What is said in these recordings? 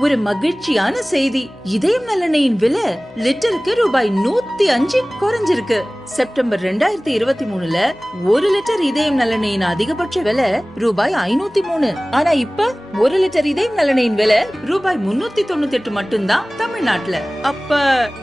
ஒரு மகிழ்ச்சியான செய்தி. இதயம் நலனையின் விலை லிட்டருக்கு ரூபாய் நூத்தி அஞ்சு குறைஞ்சிருக்கு. செப்டம்பர் ரெண்டாயிரத்தி இருபத்தி மூணுல ஒரு லிட்டர் இதயம் நலனையின் அதிகபட்ச விலை ரூபாய் ஐநூத்தி மூணு. ஆனா இப்ப ஒரு லிட்டர் இதயம் நலனையின் விலை ரூபாய் முன்னூத்தி தொண்ணூத்தி எட்டு மட்டும்தான் தமிழ்நாட்டுல. அப்ப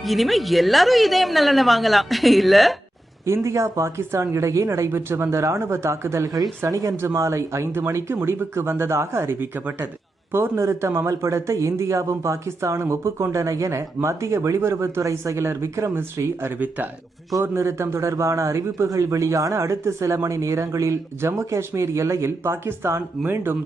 இனிமே எல்லாரும் இதயம் நலனை வாங்கலாம். இல்ல? இந்தியா பாகிஸ்தான் இடையே நடைபெற்று வந்த ராணுவ தாக்குதல்கள் சனியன்று மாலை ஐந்து மணிக்கு முடிவுக்கு வந்ததாக அறிவிக்கப்பட்டது. போர் நிறுத்தம் அமல்படுத்த இந்தியாவும் பாகிஸ்தானும் ஒப்புக்கொண்டன என மத்திய வெளியுறவுத்துறை செயலர் விக்ரம் மிஸ்ரி அறிவித்தார். போர் நிறுத்தம் தொடர்பான அறிவிப்புகள் வெளியான அடுத்த சில மணி நேரங்களில் ஜம்மு காஷ்மீர் எல்லையில் பாகிஸ்தான் மீண்டும்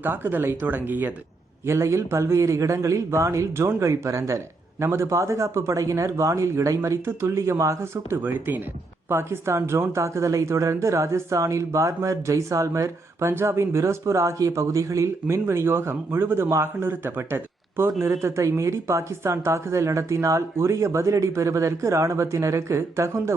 தாக்குதலை தொடங்கியது. எல்லையில் பல்வேறு இடங்களில் வானில் ட்ரோன்கள் பறந்தன. நமது பாதுகாப்பு படையினர் வானில் இடைமறித்து துல்லியமாக சுட்டு வீழ்த்தினர். பாகிஸ்தான் ட்ரோன் தாக்குதலை தொடர்ந்து ராஜஸ்தானில் பார்மர் ஜெய்சால்மர் பஞ்சாபின் பிரோஸ்பூர் ஆகிய பகுதிகளில் மின் விநியோகம் முழுவதுமாக நிறுத்தப்பட்டது. போர் நிறுத்தத்தை மீறி பாகிஸ்தான் தாக்குதல் நடத்தினால் உரிய பதிலடி பெறுவதற்கு ராணுவத்தினருக்கு தகுந்த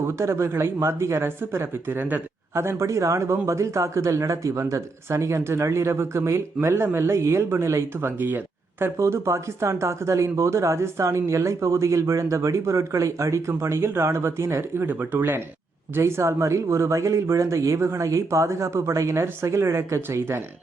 உத்தரவுகளை மத்திய அரசு பிறப்பித்திருந்தது. அதன்படி ராணுவம் பதில் தாக்குதல் நடத்தி வந்தது. சனியன்று நள்ளிரவுக்கு மேல் மெல்ல மெல்ல இயல்பு நிலை துவங்கியது. தற்போது பாகிஸ்தான் தாக்குதலின் போது ராஜஸ்தானின் எல்லைப் பகுதியில் விழுந்த வெடிபொருட்களை அழிக்கும் பணியில் ராணுவத்தினர் ஈடுபட்டுள்ளனர். ஜெய்சால்மரில் ஒரு வயலில் விழுந்த ஏவுகணையை பாதுகாப்பு படையினர் செயலிழக்கச் செய்தனர்.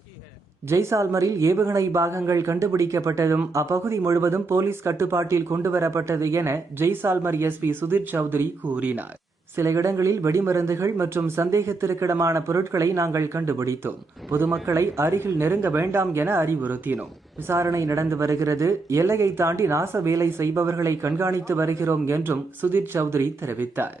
ஜெய்சால்மரில் ஏவுகணை பாகங்கள் கண்டுபிடிக்கப்பட்டதும் அப்பகுதி முழுவதும் போலீஸ் கட்டுப்பாட்டில் கொண்டுவரப்பட்டது என ஜெய்சால்மர் எஸ்பி சுதீர் சௌத்ரி கூறினார். சில இடங்களில் வெடிமருந்துகள் மற்றும் சந்தேகத்திற்கிடமான பொருட்களை நாங்கள் கண்டுபிடித்தோம் பொதுமக்களை அருகில் நெருங்க வேண்டாம் என அறிவுறுத்தினோம் விசாரணை நடந்து வருகிறது எல்லையை தாண்டி நாச வேலை செய்பவர்களை கண்காணித்து வருகிறோம் என்றும் சுதீர் சௌத்ரி தெரிவித்தார்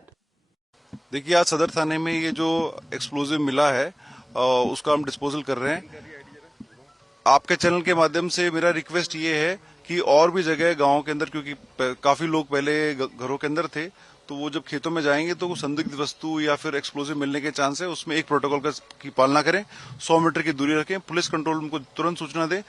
देखिए आज सदर थाने में ये जो एक्सप्लोजिव मिला है अ, उसका हम डिस्पोजल कर रहे हैं आपके चैनल के माध्यम से मेरा रिक्वेस्ट ये है कि और भी जगह गाँव के अंदर, क्योंकि काफ़ी लोग पहले घरों के अंदर थे तो वो जब खेतों में जाएँगे तो संदिग्ध वस्तु या फिर एक्सप्लोजिव मिलने के चांस है, उसमें एक प्रोटोकॉल का की पालना करें, सौ मीटर की दूरी रखें, पुलिस कंट्रोल रूम को तुरंत सूचना दें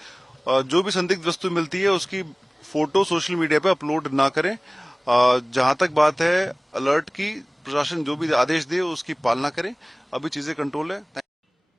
जो भी संदिग्ध वस्तु मिलती है उसकी फ़ोटो सोशल मीडिया पे अपलोड ना करें जहाँ तक बात है अलर्ट की, प्रशासन जो भी आदेश दे उसकी पालना करें, अभी चीज़ें कंट्रोल है।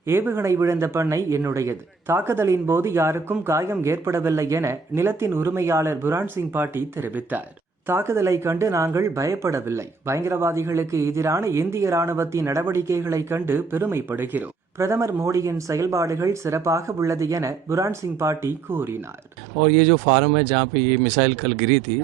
ஏவுகணை விழுந்த பண்ணை என்னுடையது தாக்குதலின் போது யாருக்கும் காயம் ஏற்படவில்லை என நிலத்தின் உரிமையாளர் புரான் சிங் பாட்டி தெரிவித்தார் தாக்குதலை கண்டு நாங்கள் பயப்படவில்லை பயங்கரவாதிகளுக்கு எதிரான இந்திய ராணுவத்தின் நடவடிக்கைகளை கண்டு பெருமைப்படுகிறோம் பிரதமர் மோடியின் செயல்பாடுகள் சிறப்பாக உள்ளது என புரான் சிங் பாட்டி கூறினார் और ये जो फार्म है जहाँ पे ये मिसाइल कल गिरी थी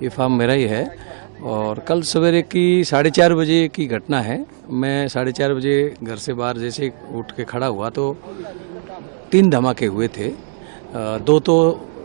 ये फार्म मेरा ही है और कल सवेरे की साढ़े चार बजे की घटना है। मैं साढ़े चार बजे घर से बाहर जैसे उठ के खड़ा हुआ तो तीन धमाके हुए थे। दो तो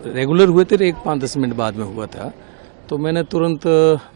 रेगुलर हुए थे एक पाँच दस मिनट बाद में हुआ था। तो मैंने तुरंत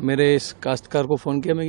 मेरे इस काश्तकार को फ़ोन किया, मैं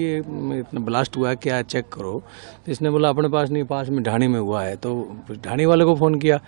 मैं इतना ब्लास्ट हुआ है क्या चेक करो। तो इसने बोला, अपने पास नहीं, पास में ढाणी में हुआ है। तो ढाणी वाले को फ़ोन किया।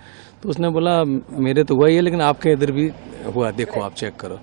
तो उसने बोला, मेरे तो हुआ ही है, लेकिन आपके इधर भी हुआ देखो, आप चेक करो।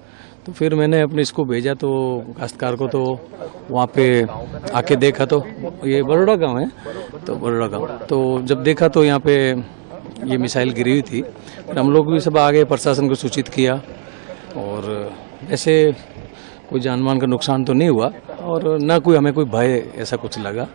तो फिर मैंने अपने इसको भेजा तो काश्तकार को तो वहाँ पे आके देखा तो ये बड़ोड़ा गाँव है तो बड़ोड़ा गाँव। तो जब देखा तो यहाँ पे ये मिसाइल गिरी हुई थी। फिर हम लोग भी सब आगे प्रशासन को सूचित किया और ऐसे कोई जान मान का नुकसान तो नहीं हुआ और ना कोई हमें कोई भय ऐसा कुछ लगा।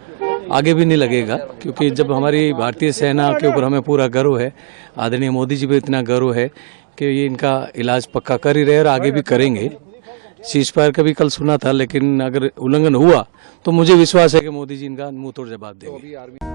आगे भी नहीं लगेगा, क्योंकि जब हमारी भारतीय सेना के ऊपर हमें पूरा गर्व है, आदरणीय मोदी जी पर इतना गर्व है कि ये इनका इलाज पक्का कर ही रहे और आगे भी करेंगे। सीज फायर का भी कल सुना था, लेकिन अगर उल्लंघन हुआ तो मुझे विश्वास है कि मोदी जी इनका मुँह तोड़ जवाब देंगे।